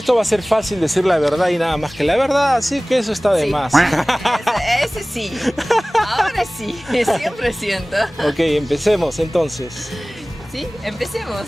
esto va a ser fácil decir la verdad y nada más que la verdad, así que eso está de más. Ese, sí, ahora sí, siempre siento. Ok, empecemos entonces. Sí, empecemos.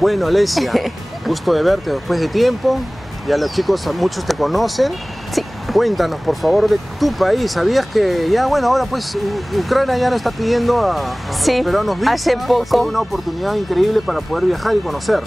Bueno, Alesia, gusto de verte después de tiempo. Ya los chicos, muchos te conocen. Sí. Cuéntanos, por favor, de tu país. ¿Sabías que ya, bueno, ahora pues Ucrania ya no está pidiendo a, a sí, peruanos visa? hace poco. una oportunidad increíble para poder viajar y conocer.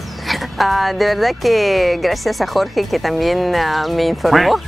Ah, de verdad que gracias a Jorge que también ah, me informó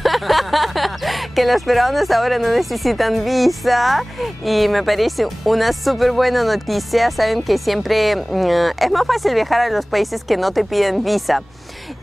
que los peruanos ahora no necesitan visa y me parece una súper buena noticia. Saben que siempre mm, es más fácil viajar a los países que no te piden visa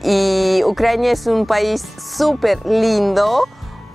y Ucrania es un país súper lindo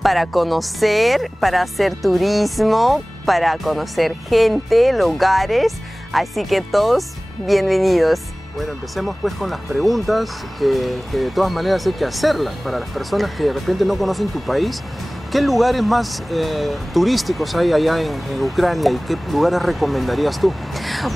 para conocer, para hacer turismo, para conocer gente, lugares, así que todos bienvenidos. Bueno, empecemos pues con las preguntas que, que, de todas maneras hay que hacerlas para las personas que de repente no conocen tu país. ¿Qué lugares más eh, turísticos hay allá en, en Ucrania y qué lugares recomendarías tú?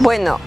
Bueno,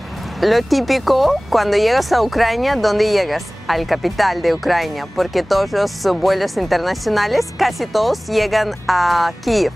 lo típico cuando llegas a Ucrania, ¿dónde llegas? Al capital de Ucrania, porque todos los vuelos internacionales, casi todos llegan a Kiev.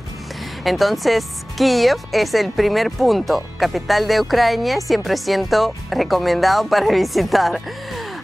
Entonces, Kiev es el primer punto, capital de Ucrania, 100% recomendado para visitar.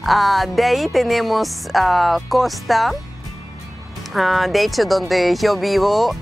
Uh, de ahí tenemos uh, Costa, uh, de hecho donde yo vivo,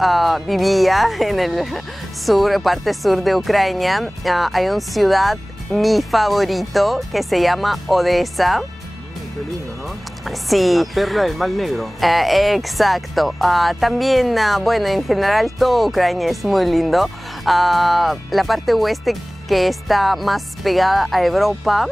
vivía en el sur, parte sur de Ucrania, hay una ciudad mi favorito que se llama Odessa. Mm, qué lindo, ¿no? Sí. La perla del Mar Negro. Eh, exacto. Uh, también, uh, bueno, en general todo Ucrania es muy lindo. Uh, la parte oeste que está más pegada a Europa,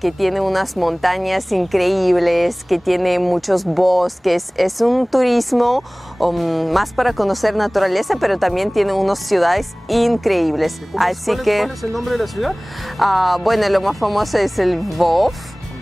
que tiene unas montañas increíbles, que tiene muchos bosques. Es un turismo um, más para conocer naturaleza, pero también tiene unas ciudades increíbles. Así ¿cuál, que, ¿Cuál es el nombre de la ciudad? bueno, lo más famoso es el Lvov.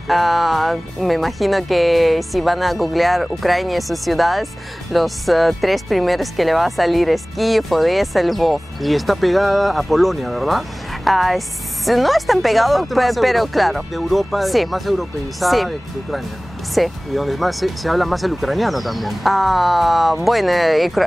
Uh, me imagino que si van a googlear Ucrania y sus ciudades, los uh, tres primeros que le va a salir es Kiev, Odessa, Lvov. Y está pegada a Polonia, ¿verdad? Uh, no están pegados, pero, pero claro. De Europa, sí. más europeizada sí. de, Ucrania. Sí. Y donde más se, se habla más el ucraniano también. bueno,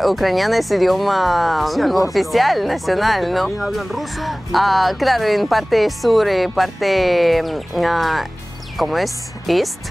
ucraniano es idioma oficial, bueno, oficial nacional, ¿no? También hablan ruso. claro, en parte sur, parte como es East,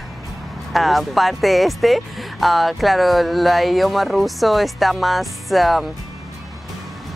uh, este. parte este, uh, claro, el idioma ruso está más,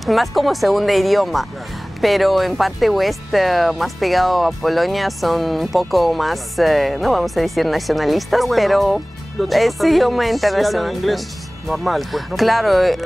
más como segundo idioma. Claro. Pero en parte oeste, uh, más pegado a Polonia, son un poco más, claro. no vamos a decir nacionalistas, pero, bueno, pero es idioma si internacional. inglés normal, pues, ¿no? Claro, eh,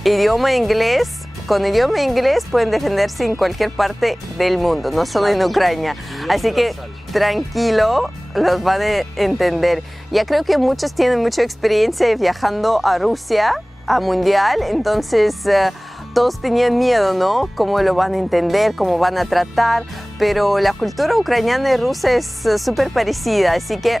idioma inglés con idioma inglés pueden defenderse en cualquier parte del mundo, no solo en Ucrania. Así que tranquilo, los van a entender. Ya creo que muchos tienen mucha experiencia viajando a Rusia, a Mundial, entonces uh, todos tenían miedo, ¿no? Cómo lo van a entender, cómo van a tratar, pero la cultura ucraniana y rusa es súper parecida, así que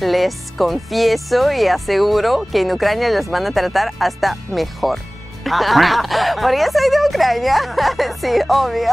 les confieso y aseguro que en Ucrania los van a tratar hasta mejor. Porque soy de Ucrania, sí, obvio.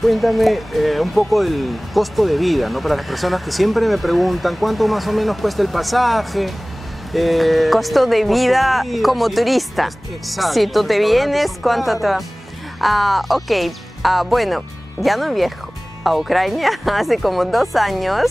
Cuéntame eh, un poco del costo de vida, ¿no? Para las personas que siempre me preguntan cuánto más o menos cuesta el pasaje. Eh, costo, de, costo vida de vida como sí, turista. Exacto, si tú te vienes, ¿cuánto te va? Ah, ok, ah, bueno, ya no viajo a Ucrania hace como dos años.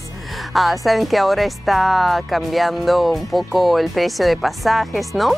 Ah, saben que ahora está cambiando un poco el precio de pasajes, ¿no?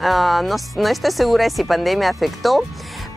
Uh, no, no, estoy segura si pandemia afectó,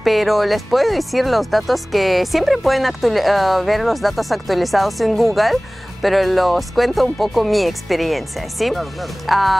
pero les puedo decir los datos que siempre pueden uh, ver los datos actualizados en Google, pero los cuento un poco mi experiencia, ¿sí? Claro, claro.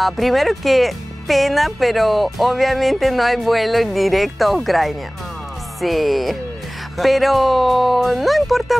Uh, primero que pena, pero obviamente no hay vuelo directo a Ucrania. sí. Pero no importa,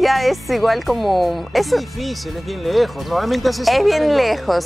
ya es igual como... Es, es difícil, es bien lejos. Normalmente haces Es bien lejos.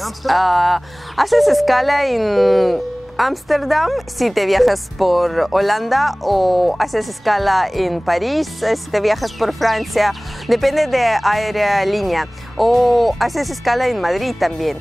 haces escala en Ámsterdam si te viajas por Holanda o haces escala en París si te viajas por Francia, depende de aerolínea, o haces escala en Madrid también.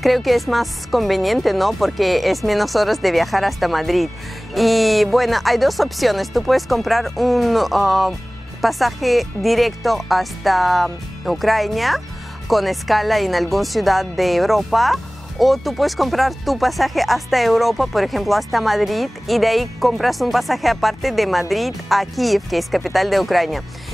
Creo que es más conveniente, ¿no? Porque es menos horas de viajar hasta Madrid. Y bueno, hay dos opciones. Tú puedes comprar un uh, pasaje directo hasta Ucrania con escala en alguna ciudad de Europa o tú puedes comprar tu pasaje hasta Europa, por ejemplo, hasta Madrid, y de ahí compras un pasaje aparte de Madrid a Kiev, que es capital de Ucrania.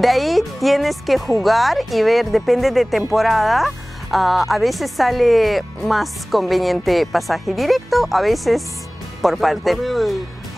De ahí tienes que jugar y ver, depende de temporada, ah, a veces sale más conveniente pasaje directo, a veces por parte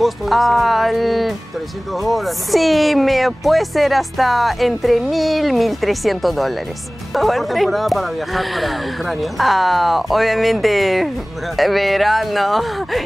costo Al... 300 dólares. Sí, me puede ser hasta entre 1000 1300 dólares. ¿Mejor temporada para viajar para Ucrania? Ah, obviamente verano.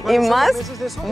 Y más,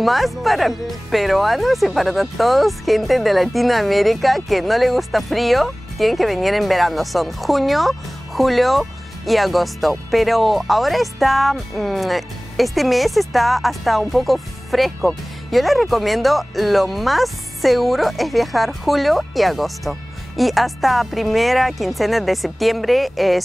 más para peruanos y para todos, gente de Latinoamérica que no le gusta frío, tienen que venir en verano. Son junio, julio y agosto. Pero ahora está, mm, este mes está hasta un poco fresco. Yo les recomiendo, lo más seguro es viajar julio y agosto. Y hasta primera quincena de septiembre es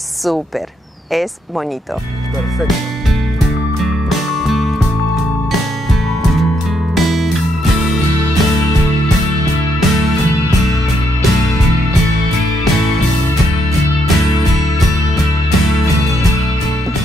súper, es bonito. Perfecto.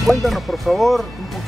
Cuéntanos por favor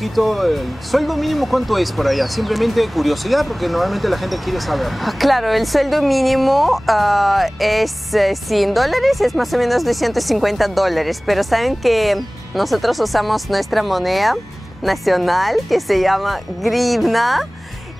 el sueldo mínimo, ¿cuánto es por allá? Simplemente curiosidad, porque normalmente la gente quiere saber. Ah, claro, el sueldo mínimo uh, es 100 eh, dólares, es más o menos 250 dólares, pero saben que nosotros usamos nuestra moneda nacional que se llama grivna.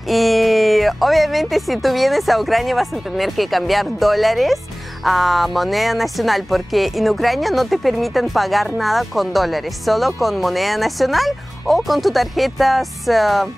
Y obviamente si tú vienes a Ucrania vas a tener que cambiar dólares a moneda nacional porque en Ucrania no te permiten pagar nada con dólares, solo con moneda nacional o con tus tarjetas, uh,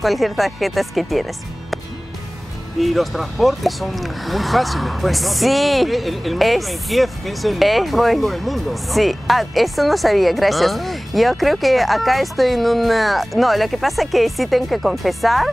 cualquier tarjetas que tienes. Y los transportes son muy fáciles, pues, ¿no? Sí. El, metro en Kiev, que es el es más del mundo, ¿no? Sí, ah, eso no sabía, gracias. Ah. Yo creo que acá estoy en una... No, lo que pasa es que sí tengo que confesar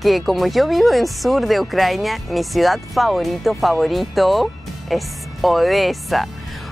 que como yo vivo en sur de Ucrania, mi ciudad favorito, favorito es Odessa.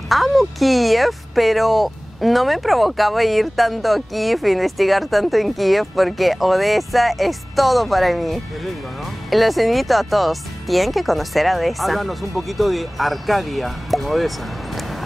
Amo Kiev, pero no me provocaba ir tanto a Kiev, investigar tanto en Kiev, porque Odessa es todo para mí. Es lindo, ¿no? Los invito a todos, tienen que conocer a Odessa. Háblanos un poquito de Arcadia en Odessa.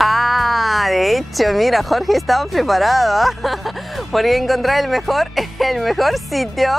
Ah, de hecho, mira, Jorge estaba preparado, ¿ah? porque encontrar el mejor, el mejor sitio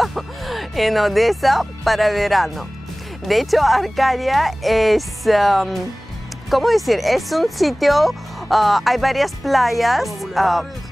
en Odessa para verano. De hecho, Arcadia es, um, ¿cómo decir? Es un sitio Ah, hay varias playas,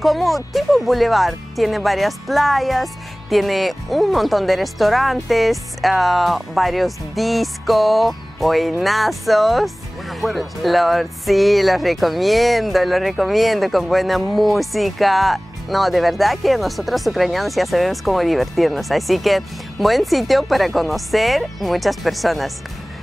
como, uh, tipo boulevard. Tiene varias playas, tiene un montón de restaurantes, uh, varios discos, buenazos. Buenas sí, los recomiendo, los recomiendo con buena música. No, de verdad que nosotros ucranianos ya sabemos cómo divertirnos, así que buen sitio para conocer muchas personas.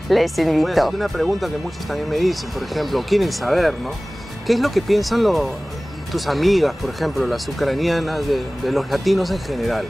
Les invito. Voy a una pregunta que muchos también me dicen, por ejemplo, quieren saber, ¿no? ¿Qué es lo que piensan tus amigas, por ejemplo, las ucranianas, de, los latinos en general?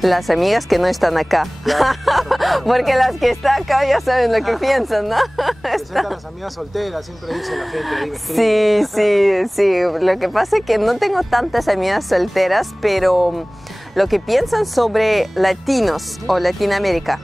Las amigas que no están acá. Porque las que están acá ya saben lo que piensan, ¿no? Están las amigas solteras, siempre dice la gente. sí, sí, sí. Lo que pasa es que no tengo tantas amigas solteras, pero lo que piensan sobre latinos o Latinoamérica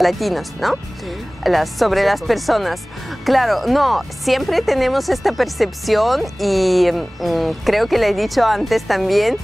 latinos, ¿no? Sí. Las, sobre las personas. Claro, no, siempre tenemos esta percepción y mm, creo que le he dicho antes también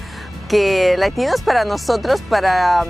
que latinos para nosotros, para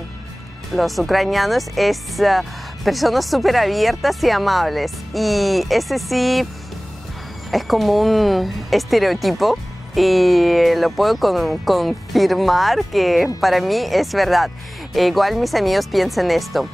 los ucranianos, es uh, personas súper abiertas y amables. Y ese sí es como un estereotipo y lo puedo confirmar que para mí es verdad. igual mis amigos piensan esto.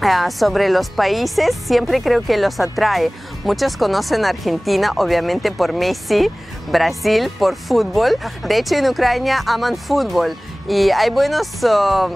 Ah, sobre los países, siempre creo que los atrae. Muchos conocen Argentina, obviamente por Messi, Brasil por fútbol. De hecho, en Ucrania aman fútbol y hay buenos, oh,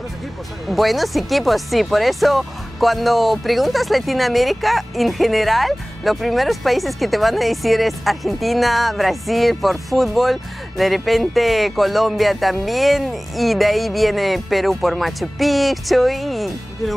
buenos equipos, sí. Por eso cuando preguntas Latinoamérica en general, los primeros países que te van a decir es Argentina, Brasil por fútbol, de repente Colombia también y de ahí viene Perú por Machu Picchu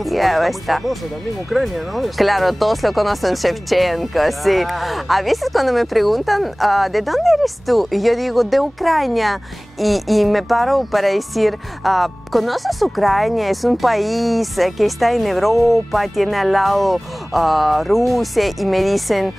ya está. famoso también Ucrania, ¿no? claro, todos lo conocen Shevchenko, sí. A veces cuando me preguntan ah, ¿de dónde eres tú? Y yo digo de Ucrania y, y me paro para decir uh, ¿conoces Ucrania? Es un país eh, que está en Europa, tiene al lado uh, Rusia y me dicen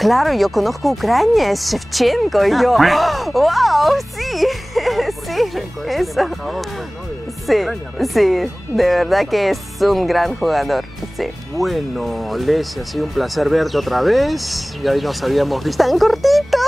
claro, yo conozco Ucrania, es Shevchenko. Y yo, wow, sí, sí, eso. Sí, sí, de verdad que es un gran jugador. Sí. Bueno, Leslie, ha sido un placer verte otra vez. Ya nos habíamos visto. Tan cortito.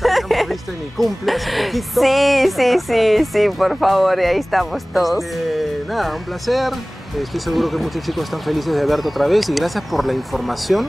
Nos habíamos visto en mi cumple hace poquito. Sí, sí, sí, sí, por favor, y ahí estamos todos. Este, nada, un placer. Estoy seguro que muchos chicos están felices de verte otra vez y gracias por la información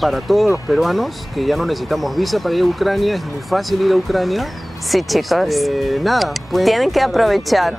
para todos los peruanos que ya no necesitamos visa para ir a Ucrania, es muy fácil ir a Ucrania. Sí, chicos. Este, nada, tienen que aprovechar.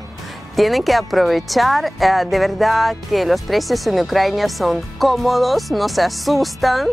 Tienen que aprovechar, eh, de verdad que los precios en Ucrania son cómodos, no se asustan,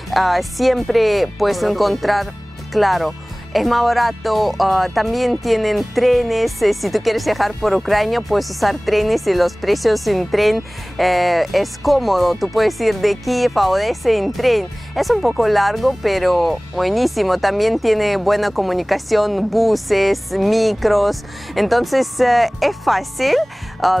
uh, siempre puedes encontrar, claro, es más barato, ah, también tienen trenes, eh, si tú quieres viajar por Ucrania puedes usar trenes y los precios en tren eh, es cómodo, tú puedes ir de Kiev a Odessa en tren, es un poco largo pero buenísimo, también tiene buena comunicación, buses, micros, entonces eh, es fácil, ah,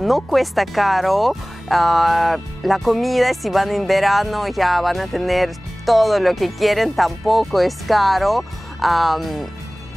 no cuesta caro, ah, la comida si van en verano ya van a tener todo lo que quieren, tampoco es caro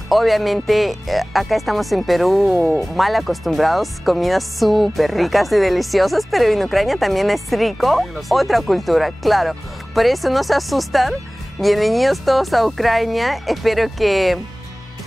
obviamente eh, acá estamos en Perú mal acostumbrados, comidas súper ricas y deliciosas, pero en Ucrania también es rico, otra cultura, claro. Por eso no se asustan, bienvenidos todos a Ucrania, espero que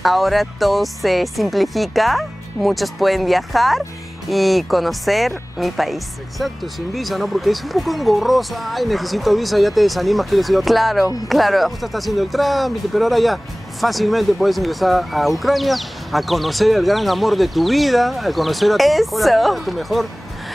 ahora todo se simplifica, muchos pueden viajar y conocer mi país. Exacto, sin visa, ¿no? Porque es un poco engorrosa, ay, necesito visa, ya te desanimas, quieres ir a otro Claro, claro. Me está haciendo el trámite, pero ahora ya fácilmente puedes ingresar a Ucrania, a conocer el gran amor de tu vida, a conocer a tu mejor, a tu mejor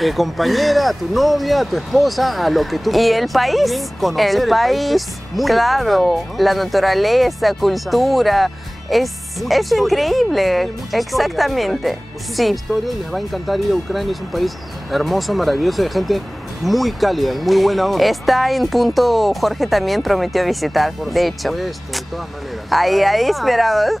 eh, compañera, a tu novia, a tu esposa, a lo que tú Y el país, el, país, claro, la naturaleza, cultura. Es, es increíble, exactamente. sí. historia y les va a encantar ir a Ucrania, es un país hermoso, maravilloso, de gente muy cálida y muy buena onda. Está en punto, Jorge también prometió visitar, de hecho. de todas maneras. Ahí, ahí esperamos.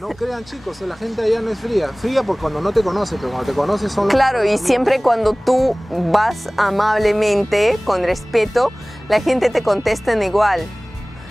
No crean chicos, la gente allá no es fría. Fría porque cuando no te conoce, pero cuando te conoce son Claro, y siempre cuando tú vas amablemente, con respeto, la gente te contesta en igual.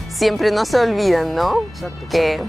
Siempre no se olvidan, ¿no? Exacto. Que...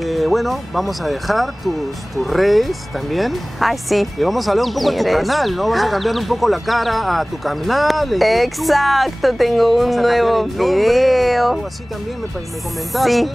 Eh, bueno, vamos a dejar tus, tus, redes también. Ay, sí. Y vamos a hablar un poco de tu canal, ¿no? Vas a cambiar un poco la cara a tu canal. Exacto, tengo un nuevo video. Algo así también me, me comentaste. Sí.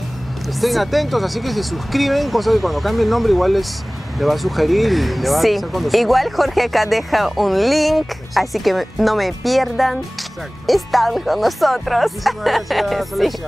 Estén atentos, así que se suscriben, cosa que cuando cambie el nombre igual les, le va a sugerir y le va sí. a cuando Igual Jorge acá deja un link, así que no me pierdan. Exacto. Están con nosotros. Muchísimas gracias, sí.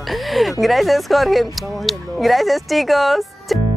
Gracias, Jorge. Estamos viendo. Gracias, chicos.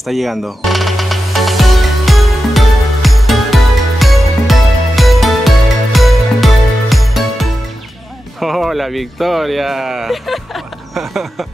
Está llegando. Hola Victoria.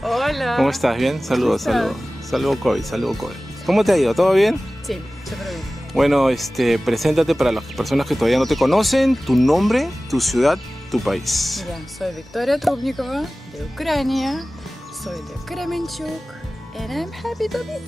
Hola. ¿Cómo estás? ¿Bien? Saludos, saludos. Saludo COVID, saludo COVID. ¿Cómo te ha ido? ¿Todo bien? Sí, súper bien. Bueno, este, preséntate para las personas que todavía no te conocen, tu nombre, tu ciudad, tu país. Mira, soy Victoria Trubnikova, de Ucrania. soy de Kremenchuk and I'm happy to be.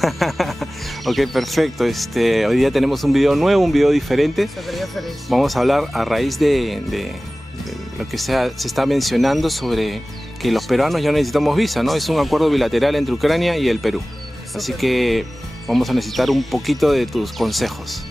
Ok, perfecto. Este, hoy día tenemos un video nuevo, un video diferente. Vamos a hablar a raíz de, de- de lo que se, ha- se está mencionando sobre que los peruanos ya necesitamos visa, ¿no? Es un acuerdo bilateral entre Ucrania y el Perú. Así que vamos a necesitar un poquito de tus consejos.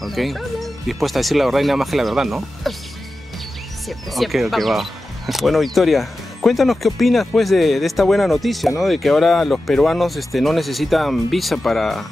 ¿Ok? Dispuesta a decir la verdad y nada más que la verdad, ¿no? Siempre, Ok, siempre. ok, vamos. va. Bueno, Victoria, cuéntanos qué opinas pues de, de esta buena noticia, ¿no? De que ahora los peruanos este, no necesitan visa para,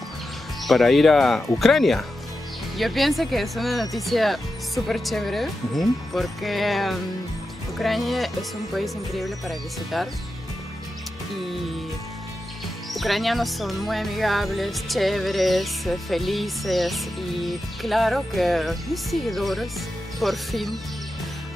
para ir a Ucrania. Yo pienso que es una noticia súper chévere Ujú. porque um, Ucrania es un país increíble para visitar y ucranianos son muy amigables, chéveres, eh, felices y claro que mis seguidores por fin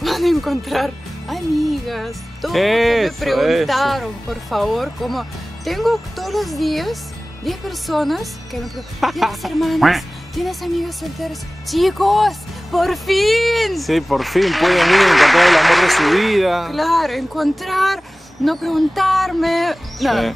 van a encontrar amigas, todos Eso, me preguntaron, por favor, como tengo todos los días 10 personas que me preguntan, ¿tienes hermanos? ¿Tienes amigas solteras? Chicos, por fin. Sí, por fin pueden ir a encontrar el amor de su vida. Claro, encontrar, no preguntarme. No, Sí.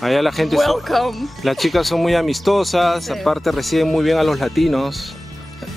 Allá la gente, son- welcome. las chicas son muy amistosas, Sí. aparte reciben muy bien a los latinos.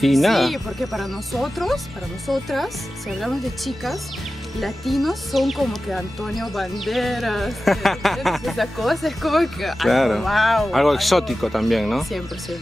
Y nada, Sí, porque para nosotros, para nosotras, si hablamos de chicas, latinos son como que Antonio Banderas, esa cosa es como que Claro. algo, wow, algo exótico también, ¿no? 100%, 100%.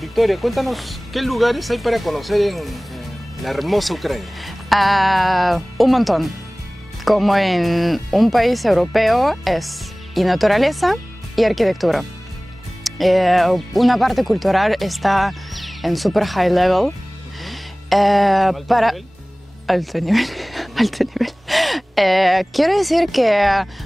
Victoria, cuéntanos qué lugares hay para conocer en, en la hermosa Ucrania. Ah, un montón. Como en un país europeo es y naturaleza y arquitectura. Eh, una parte cultural está en super high level. Eh, ¿Alto para nivel? alto nivel, alto nivel. Eh, quiero decir que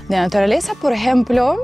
de naturaleza, por ejemplo,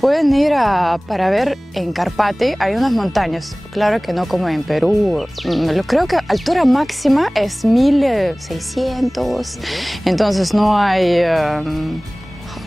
pueden ir a- para ver en Carpate, hay unas montañas, claro que no como en Perú, mm, lo- creo que altura máxima es 1600, entonces no hay, em,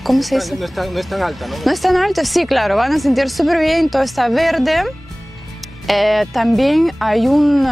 ¿cómo se dice? No es, tan, no es tan alta, ¿no? No es tan alto, sí, claro, van a sentir súper bien, todo está verde. Eh, también hay un...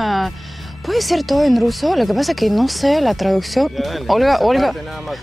Puede ser todo en ruso, lo que pasa que no sé la traducción. Ya, dale, Olga, Olga,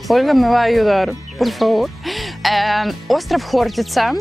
parte. me va a ayudar, por favor. Э, Остров Хортица.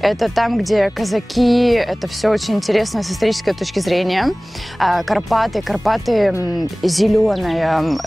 Это там, где казаки, это все очень интересно с исторической точки зрения. А, Карпаты, Карпаты зеленые,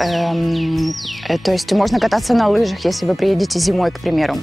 то есть можно кататься на лыжах, если вы приедете зимой, к примеру.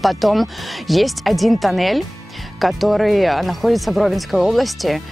Потом есть один тоннель, который находится в Ровенской области.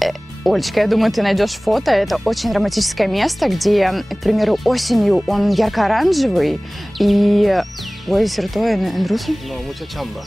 Э, Олечка, я думаю, ты найдешь фото. Это очень романтическое место, где, к примеру, осенью он ярко-оранжевый и... Ой, cierto en, en ruso? No, mucha chamba.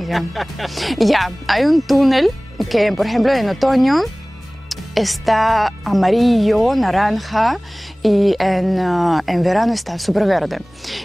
Ya. Ya, hay un túnel que, por ejemplo, en otoño está amarillo, naranja y en, ah, en verano está súper verde.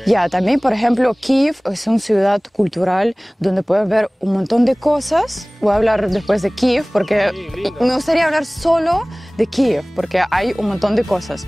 Ya, también, por ejemplo, Kiev es una ciudad cultural donde pueden ver un montón de cosas. Voy a hablar después de Kiev porque Sí, me gustaría hablar solo de Kiev porque hay un montón de cosas.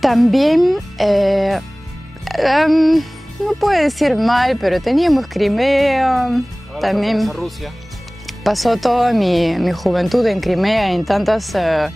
También, eh, em, no puedo decir mal, pero teníamos Crimea, Ahora también Rusia. Pasó toda mi, mi juventud en Crimea, en tantas, eh,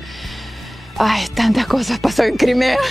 ay, tantas cosas pasó en Crimea.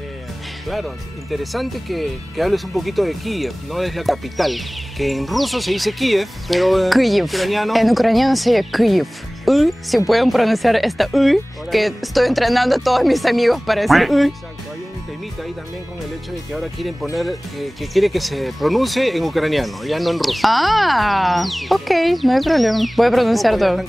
Eh, claro, interesante que, que hables un poquito de Kiev, no es la capital, que en ruso se dice Kiev, pero en ucraniano En ucraniano se dice Kyiv. Y, si pueden pronunciar esta Y, que estoy entrenando a todos mis amigos para decir Y. Exacto, hay un temita ahí también con el hecho de que ahora quieren poner, que, que quiere que se pronuncie en ucraniano, ya no en ruso. Ah, ok, no hay problema. Voy a pronunciar todo. Están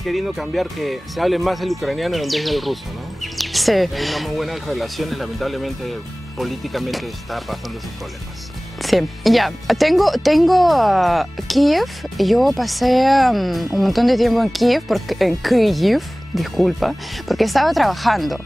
queriendo cambiar que se hable más el ucraniano en vez del ruso, ¿no? Sí. Hay unas muy buenas relaciones, lamentablemente políticamente está pasando esos problemas. Sí, ya. Tengo, tengo ah, Kiev. Yo pasé mm, un montón de tiempo en Kiev, porque, en Kyiv, disculpa, porque estaba trabajando.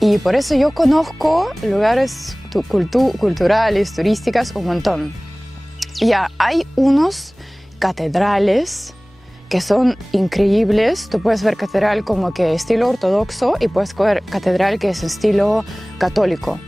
Y por eso yo conozco lugares tu- cultu- culturales, turísticas, un montón. Ya, hay unos catedrales que son increíbles. Tú puedes ver catedral como que estilo ortodoxo y puedes ver catedral que es estilo católico.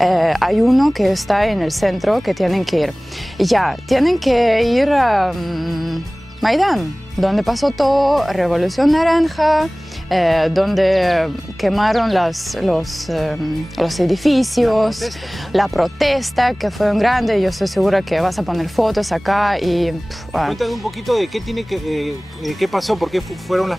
Eh, hay uno que está en el centro que tienen que ir. Ya, tienen que ir a mm, Maidán, donde pasó todo, Revolución Naranja, eh, donde quemaron las, los, eh, los edificios, La protesta, la protesta, que fue un grande. Yo estoy segura que vas a poner fotos acá y... pf, ah. Cuéntame un poquito de qué tiene que, eh, eh, qué pasó, por qué fu- fueron las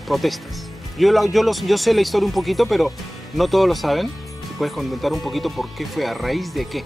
protestas. Yo, yo, los, yo sé la historia un poquito, pero no todos lo saben. Puedes comentar un poquito por qué fue, a raíz de qué.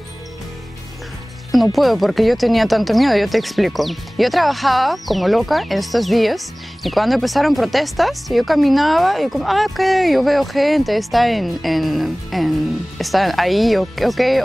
No puedo porque yo tenía tanto miedo, yo te explico. Yo trabajaba como loca en estos días y cuando empezaron protestas, yo caminaba y como, ah, ok, yo veo gente, está, en, en- en- está ahí, ok,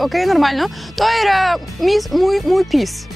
ok, normal, ¿no? Todo era muy, muy peace.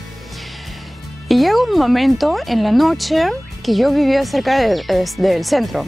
Y llega un momento en la noche que yo vivía cerca de- del centro,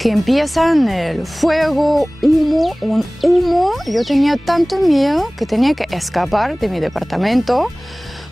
que empiezan el fuego, humo, un humo. Yo tenía tanto miedo que tenía que escapar de mi departamento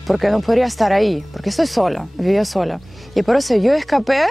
porque no podría estar ahí, porque estoy sola, vivía sola. Y por eso yo escapé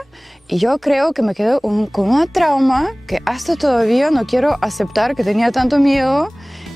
y yo creo que me quedé un- con una trauma que hasta todavía no quiero aceptar que tenía tanto miedo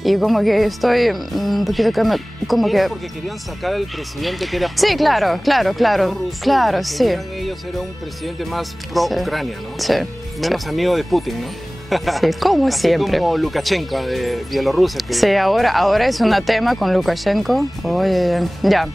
y como que estoy un poquito que me, como que... porque querían sacar al presidente que era Sí, claro, claro, claro, prorruso, claro, sí. ellos era un presidente más pro-Ucrania, ¿no? Sí, Menos amigo de Putin, ¿no? sí, como Así siempre. como Lukashenko de Bielorrusia. Que, Sí, ahora, ahora es un tema con Lukashenko. Oye, ya.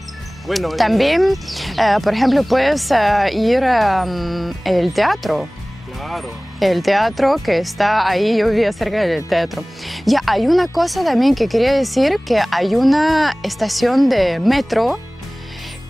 Bueno, eh, También, eh, por ejemplo, puedes eh, ir al teatro. Claro. El teatro que está ahí, yo vivía cerca del teatro. Ya, hay una cosa también que quería decir, que hay una estación de metro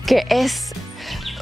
que es...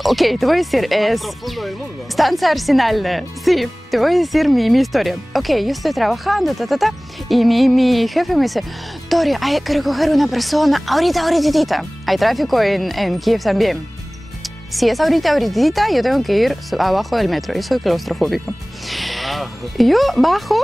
Ok, te voy a decir, es... Del mundo. ¿no? Stanza Arsenal, sí, te voy a decir mi, mi historia. Ok, yo estoy trabajando, ta, ta, ta, y mi, mi jefe me dice, Tori, hay que recoger una persona, ahorita, ahorita. Hay tráfico en, en Kiev también. Si es ahorita, ahorita, yo tengo que ir abajo del metro, yo soy claustrofóbico. Y yo bajo,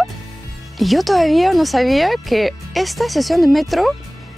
y yo todavía no sabía que esta estación de metro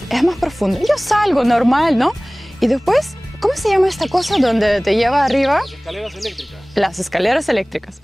es más profunda. Yo salgo normal, ¿no? Y después, ¿cómo se llama esta cosa donde te lleva arriba? las escaleras eléctricas. las escaleras eléctricas.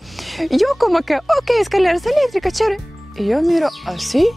Yo como que, ok, escaleras eléctricas, chévere. Y yo miro así,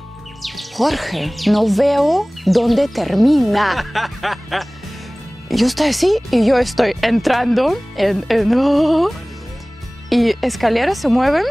Jorge, no veo dónde termina. Yo estoy así y yo estoy entrando en... en- oh, y escaleras se mueven,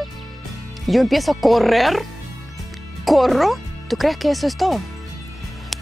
yo empiezo a correr, corro, ¿tú crees que eso es todo?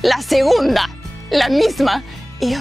La segunda, la misma. Y yo,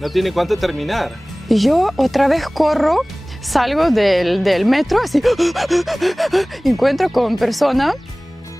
No tiene cuánto terminar. Y yo otra vez corro, salgo del, del metro, así, encuentro con persona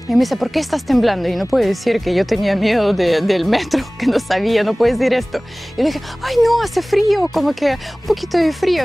y me dice, ¿por qué estás temblando? Y no puede decir que yo tenía miedo de- del metro, que no sabía, no puedes decir esto. Y le dije, ay no, hace frío, como que un poquito de frío.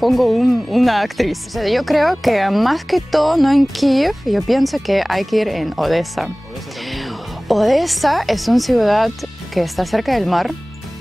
Pongo un- una actriz. O sea, yo creo que más que todo, no en Kiev, yo pienso que hay que ir en Odessa. Odessa también. Odessa es una ciudad que está cerca del mar,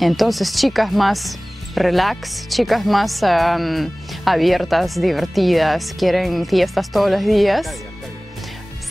entonces chicas más relax, chicas más am, abiertas, divertidas, quieren fiestas todos los días.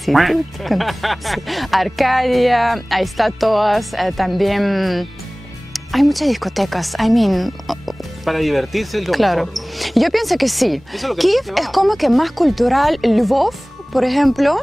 Sí. Arcadia, ahí está todas, eh, también hay muchas discotecas, I mean, Para divertirse es lo claro. mejor, ¿no? Yo pienso que sí. Es que Kiev es como que más cultural. Lvov, por ejemplo,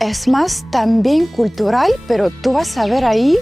es más también cultural, pero tú vas a ver ahí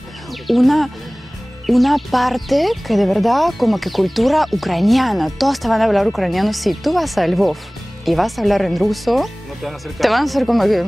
una, una parte que de verdad como que cultura ucraniana. Todos te van a hablar ucraniano. Si tú vas a Lvov y vas a hablar en ruso, No te van a hacer te van a hacer como que...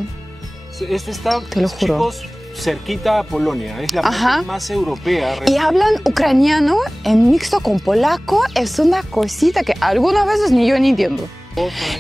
Este está, Te lo juro. chicos, cerquita a Polonia. Es la parte más europea. Y hablan ucraniano en mixto con polaco. Es una cosita que algunas veces ni yo ni entiendo.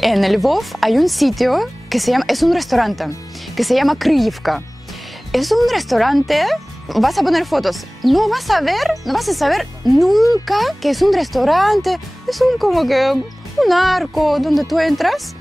En el Lvov hay un sitio que se llama, es un restaurante, que se llama Kryivka. Es un restaurante, vas a poner fotos, no vas a ver, no vas a saber nunca que es un restaurante, es un como que un arco donde tú entras.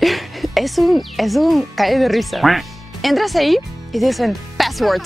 Es un, es un cae de risa. Entras ahí y dicen password.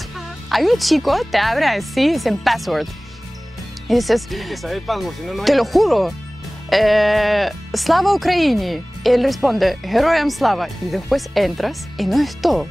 Hay un chico, te abre así y dicen password. Y dices, que saber password, si no, no te lo juro. Eh, Slava Ukraini. Él responde, Heroyam Slava. Y después entras y no es todo.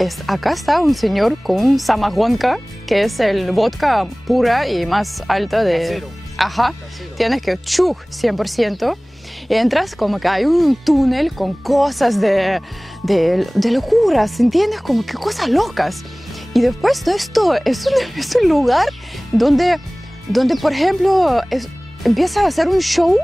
Es, acá está un señor con un samagonka, que es el vodka pura y más alta de... Casero. Ajá. Casero. Tienes que chuj 100%. Y entras como que hay un túnel con cosas de, de, de locuras, ¿entiendes? Como que cosas locas. Y después de esto es un, es un lugar donde, donde por ejemplo, es- empieza a hacer un show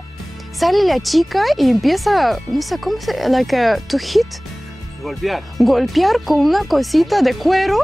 sale la chica y empieza, no sé, ¿cómo se like uh, to hit? Golpear. golpear con una cosita de cuero,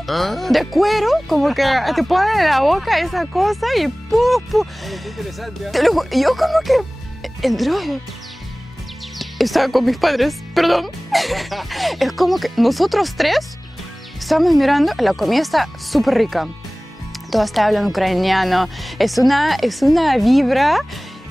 de cuero, como que te ponen en la boca esa cosa y ¡puf, puf! Qué interesante. ¿ah? Te lo yo como que entró. Estaba con mis padres, perdón. es como que nosotros tres estamos mirando, la comida está súper rica. Todos está hablando ucraniano. Es una, es una vibra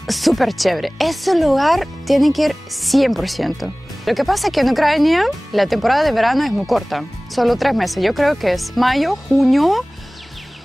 súper chévere. Ese lugar tiene que ir 100%. Lo que pasa es que en Ucrania la temporada de verano es muy corta, solo tres meses. Yo creo que es mayo, junio,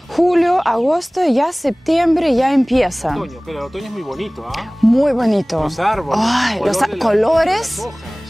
julio, agosto, ya septiembre ya empieza. Otoño, pero el otoño es muy bonito, ¿ah? Muy bonito. Los árboles. Ay, color los colores,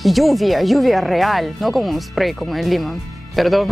lluvia, lluvia real, no como un spray como en Lima. Perdón.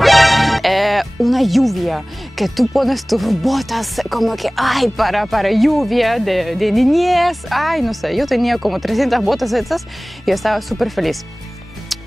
Eh, una lluvia que tú pones tus botas como que, ay, para, para lluvia de, de niñez. Ay, no sé, yo tenía como 300 botas estas y estaba súper feliz.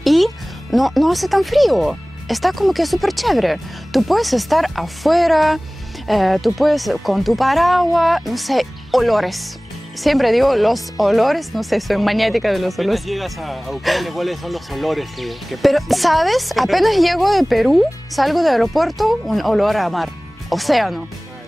Y no, no hace tan frío, está como que súper chévere. Tú puedes estar afuera, eh, tú puedes con tu paraguas, no sé, olores. Siempre digo los olores, no sé, soy maniática de los olores. llegas a, a Ucrania, ¿cuáles son los olores que, que Pero, ¿sabes? Apenas llego de Perú, salgo del aeropuerto, un olor a mar, océano.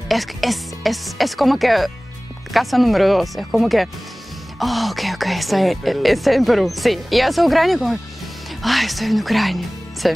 Es, es, es, es como que casa número dos, es como que, oh, ok, ok, estoy, en Perú. estoy en Perú, sí. Y eso Ucrania como, ay, estoy en Ucrania, sí.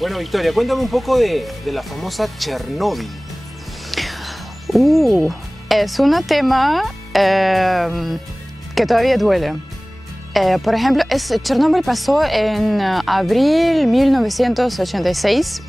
Bueno, Victoria, cuéntame un poco de, de la famosa Chernóbil. Uh, es un tema eh, que todavía duele. Eh, por ejemplo, es, Chernobyl pasó en eh, abril 1986.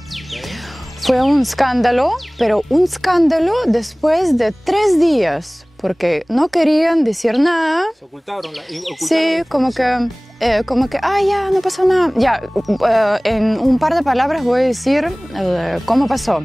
Fue un escándalo, pero un escándalo después de tres días, porque no querían decir nada. Se ocultaron la, ocultaron Sí, como que, eh, como que, ah, ya, no pasó nada. Ya, eh, en un par de palabras voy a decir eh, cómo pasó.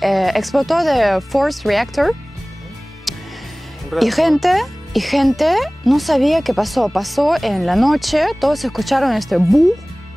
Explotó de Force Reactor y gente, y gente no sabía qué pasó. Pasó en la noche, todos escucharon este bu,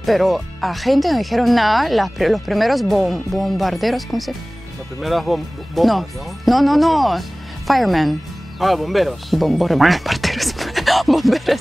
pero a gente no dijeron nada. Las los primeros bom- bombarderos, ¿cómo se? Las primeras bom- bombas, No, no, no, no, firemen. Ah, bomberos. Bom- bom- bombarderos. bomberos.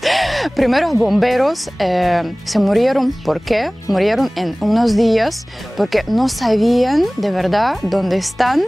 Primeros bomberos eh, se murieron. ¿Por qué? Murieron en unos días porque no sabían de verdad dónde están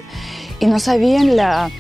y no sabían la,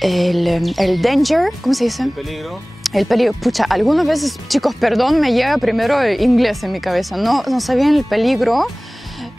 el, em, el danger, ¿cómo se dice? Peligro. El peligro. Pucha, algunas veces, chicos, perdón, me llega primero el inglés en mi cabeza. No, no sabían el peligro,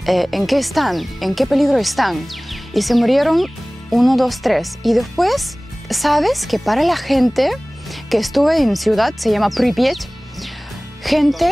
eh, en qué están, en qué peligro están. Y se murieron uno, dos, tres. Y después, sabes que para la gente que estuve en ciudad, se llama Pripyat, gente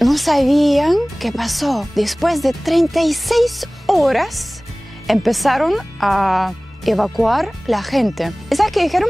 no sabían qué pasó. Después de 36 horas empezaron a evacuar la gente. ¿Y ¿Sabes qué dijeron?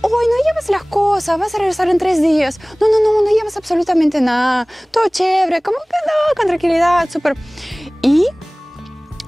Hoy no llevas las cosas, vas a regresar en tres días. No, no, no, no llevas absolutamente nada. Todo chévere, como que no, con tranquilidad, súper. Y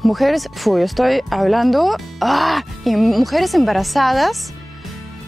mujeres, fui, estoy hablando, ah, y mujeres embarazadas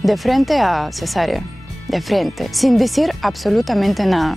de frente a cesárea, de frente, sin decir absolutamente nada.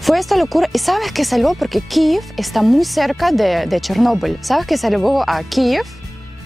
Fue esta locura. ¿Y sabes qué salvó? Porque Kiev está muy cerca de, de Chernóbil. ¿Sabes qué salvó a Kiev?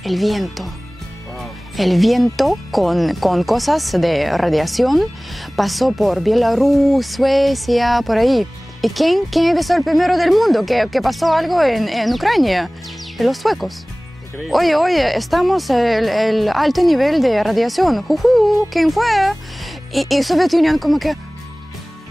El viento. Wow. El viento con, con cosas de radiación pasó por Bielorrusia, Suecia, por ahí. ¿Y quién, quién empezó el primero del mundo? ¿Que, que pasó algo en, en Ucrania? Los suecos. Increíble. Oye, oye, estamos el, el alto nivel de radiación. Juju, ¿quién fue? Y, y Soviet Union como que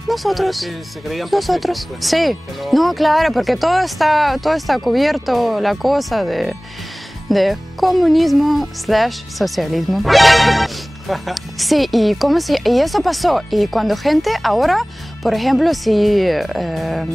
nosotros. Se creían Nosotros, perfectos, pues, sí. que No, claro, porque todo está, todo está cubierto, la cosa de, de comunismo slash socialismo. Sí, y, cómo se- y eso pasó. Y cuando gente ahora, por ejemplo, si, eh,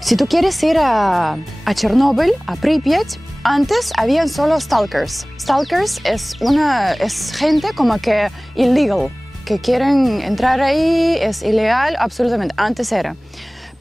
si tú quieres ir a, a Chernóbil, a Pripyat, antes habían solo stalkers. Stalkers es, una, es gente como que illegal, que quieren entrar ahí, es ilegal, absolutamente. Antes era.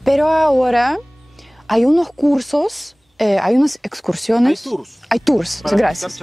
Pero ahora hay unos cursos, eh, hay unas excursiones. Hay tours. Hay tours, Para gracias.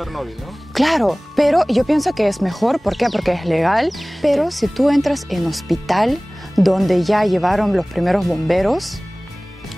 Claro, pero yo pienso que es mejor, ¿por qué? Porque es legal, pero si tú entras en hospital donde ya llevaron los primeros bomberos,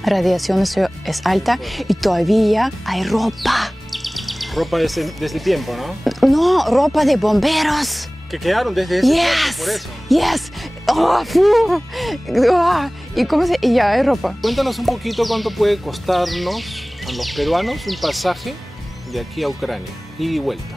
radiación es, es alta y todavía hay ropa. Ropa de ese, de ese tiempo, ¿no? No, ropa de bomberos. Que quedaron desde ese Yes, por eso. yes. Oh. Ah, ¿Y cómo se? Y ya hay ropa. Cuéntanos un poquito cuánto puede costarnos a los peruanos un pasaje de aquí a Ucrania, ida y vuelta.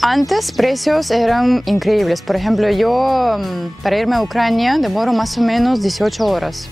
Antes precios eran increíbles. Por ejemplo, yo mm, para irme a Ucrania demoro más o menos 18 horas.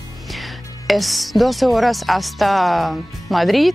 Es 12 horas hasta Madrid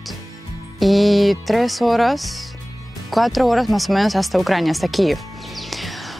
y 3 horas, 4 horas más o menos hasta Ucrania, hasta Kiev.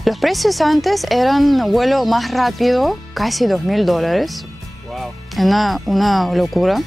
Los precios antes eran vuelo más rápido, casi 2 mil dólares. Wow. Una, una locura.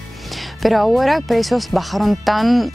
Pero ahora precios bajaron tan,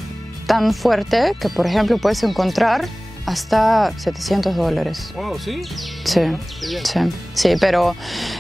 tan fuerte que, por ejemplo, puedes encontrar hasta 700 dólares. Wow, ¿sí? Sí, bien. sí, sí, pero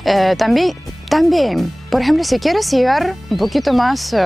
eh, también, también, por ejemplo, si quieres llegar un poquito más, eh,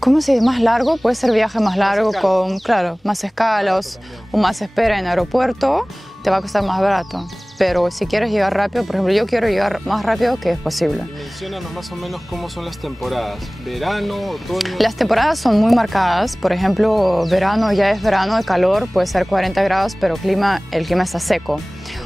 ¿cómo se dice? Más largo, puede ser viaje más largo con, claro, más escalas o más espera en aeropuerto, te va a costar más barato. Pero si quieres llegar rápido, por ejemplo, yo quiero llegar más rápido que es posible. Menciónanos más o menos cómo son las temporadas. Verano, otoño. Las temporadas son muy marcadas, por ejemplo, verano ya es verano de calor, puede ser 40 grados, pero clima, el clima está seco.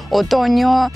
Otoño,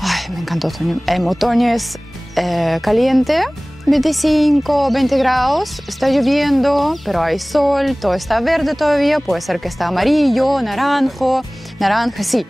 ay, me encanta otoño. En otoño es eh, caliente, 25, 20 grados, está lloviendo, pero hay sol, todo está verde todavía, puede ser que está amarillo, naranjo, naranja, sí.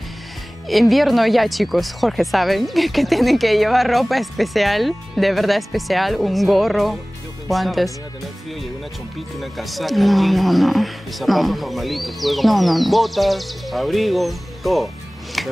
Invierno ya, chicos, Jorge saben que tienen que llevar ropa especial, de verdad especial, un gorro, guantes. una chompita, una casaca, No, no, no. y zapatos normalitos. Tuve No, como no, no. botas, abrigos, todo.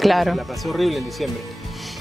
Claro. La pasé horrible en diciembre.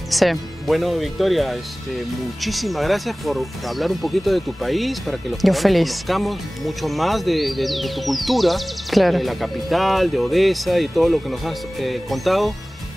Sí. Bueno, Victoria, este, muchísimas gracias por hablar un poquito de tu país, para que los Yo feliz. conozcamos mucho más de, de- de tu cultura, Claro. de la capital, de Odessa y todo lo que nos has eh, contado.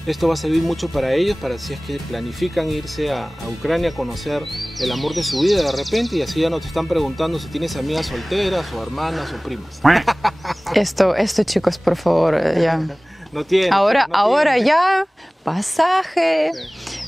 Esto va a servir mucho para ellos, para si es que planifican irse a, Ucrania a conocer el amor de su vida de repente y así ya no te están preguntando si tienes amigas solteras o hermanas o primas. Esto, esto chicos, por favor, eh, ya. No tiene. Ahora, ahora ya, pasaje.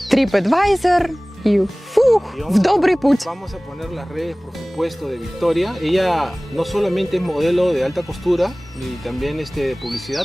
TripAdvisor, y ¡fuf! ¡Dobry Put! Vamos a poner las redes, por supuesto, de Victoria. Ella no solamente es modelo de alta costura y también este, de publicidad,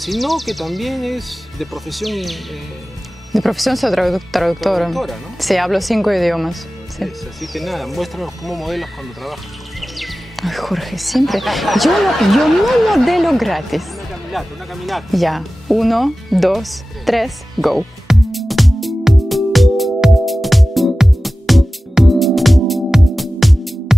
sino que también es de profesión eh, De profesión soy tradu- traductora. traductora, ¿no? Sí, hablo cinco idiomas. Sí. Es, así que nada, muéstranos cómo modelos cuando trabajas. Ay, Jorge, siempre. Yo no, yo no modelo gratis. Una caminata, una caminata. Ya, uno, dos, tres, go.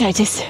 muchachos.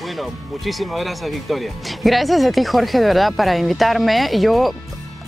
Bueno, muchísimas gracias Victoria. Gracias a ti Jorge, de verdad, para invitarme. Yo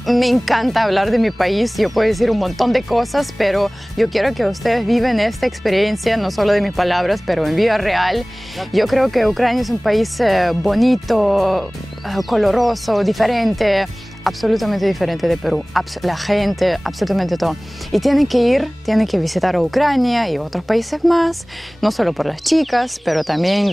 me encanta hablar de mi país, yo puedo decir un montón de cosas, pero yo quiero que ustedes viven esta experiencia, no solo de mis palabras, pero en vida real. Yo creo que Ucrania es un país eh, bonito, eh, coloroso, diferente, absolutamente diferente de Perú. Abs- la gente, absolutamente todo. Y tienen que ir, tienen que visitar a Ucrania y otros países más, no solo por las chicas, pero también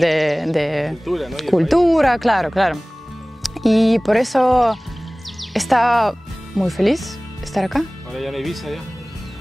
de- de Cultura, ¿no? Cultura, claro, claro. Y por eso está muy feliz estar acá. Ahora ya no hay visa ya.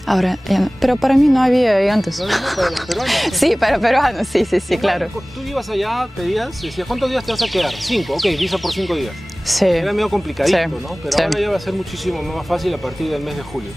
Ahora, no- pero para mí no había ahí antes. No, no, no, para los peruanos. Sí, para peruanos, sí, sí, sí, claro. Tú ibas allá, pedías, decías, ¿cuántos días te vas a quedar? Cinco, ok, visa por cinco días. Sí. Era medio complicadito, Sí, ¿no? Pero sí. ahora ya va a ser muchísimo más fácil a partir del mes de julio.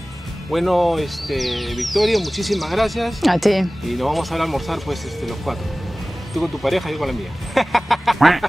Bueno, este, Victoria, muchísimas gracias A ti. y nos vamos a ir a almorzar pues este, los cuatro. Tú con tu pareja, yo con la mía.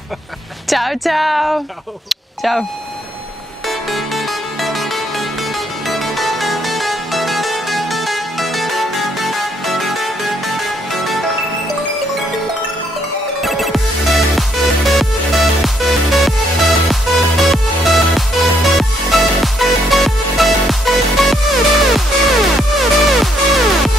Chao, chao. Chao. Thank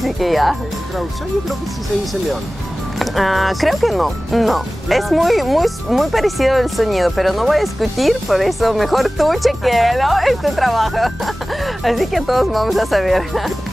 que ya. En traducción yo creo que sí se dice león. Ah, creo que no, no. Es muy, muy, muy parecido el sonido, pero no voy a discutir, por eso mejor tú chequealo, es tu trabajo. Así que todos vamos a saber.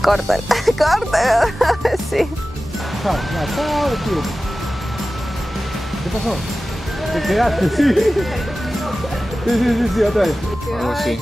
Córtalo, córtalo. Sí. ¿Qué pasó? Te quedaste, sí. Sí, sí, sí, sí, otra vez. Algo así.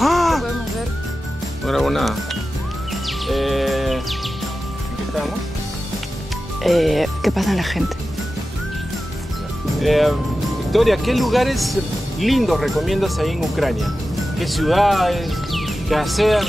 ¡Ah! No grabo nada. Eh, ¿En qué estamos? Eh, ¿Qué pasa en la gente? Eh, Victoria, ¿qué lugares lindos recomiendas ahí en Ucrania? ¿Qué ciudades? ¿Qué hacer?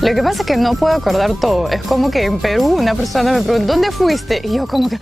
Lo que pasa es que no puedo acordar todo. Es como que en Perú una persona me pregunta, ¿dónde fuiste? Y yo como que,